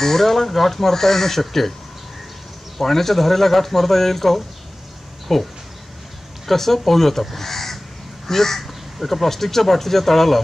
दोऱ्याला गाठ मारता येणं शक्य आहे. पाण्याच्या धारेला गाठ मारता येईल का हो? हो. कसं पाहूयात आपण? मी एक एका प्लास्टिकच्या बाटलीच्या तळाला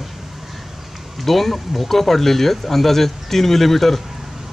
दोन भोकं पाडलेली आहेत. अंदाजे तीन मिलीमीटर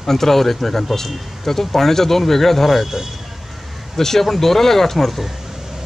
अंतरावर एकमेकांपासून. त्यातून पाण्याच्या दोन वेगळ्या धारा येत आहेत. जशी आपण दोऱ्याला गाठ मारतो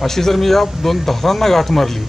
अशी जर मी या दोन धारांना गाठ मारली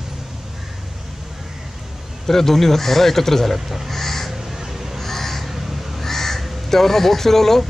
तर या दोन्ही धारा एकत्र झाल्यात. त्या त्यावरनं बोट फिरवलं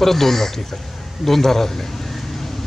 परत दोन गाठी आहे दोन धारा झाल्या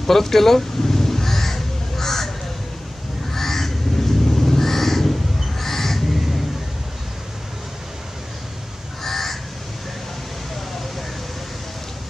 परत केलं.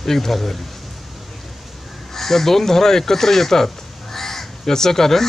एक धार झाली. या दोन धारा एकत्र येतात. याचं कारण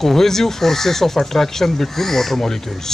cohesive forces of attraction between water molecules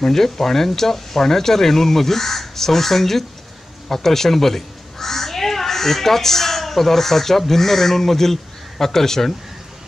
म्हणजे पाण्यांच्या पाण्याच्या रेणूंमधील संसंजित आकर्षण बले. एकाच पदार्थाच्या भिन्न रेणूंमधील आकर्षण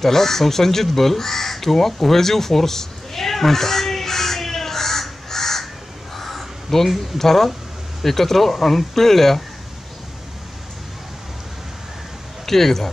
त्याला संसंजित बल किंवा कोहेजिव्ह फोर्स म्हणतात. दोन धारा एकत्र आणून पिळल्या की एक धार.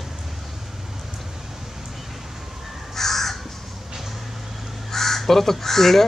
परत पिळल्या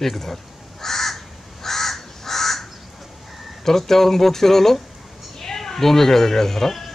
एक धार. परत त्यावरून बोट फिरवलं. दोन वेगळ्या वेगळ्या धारा.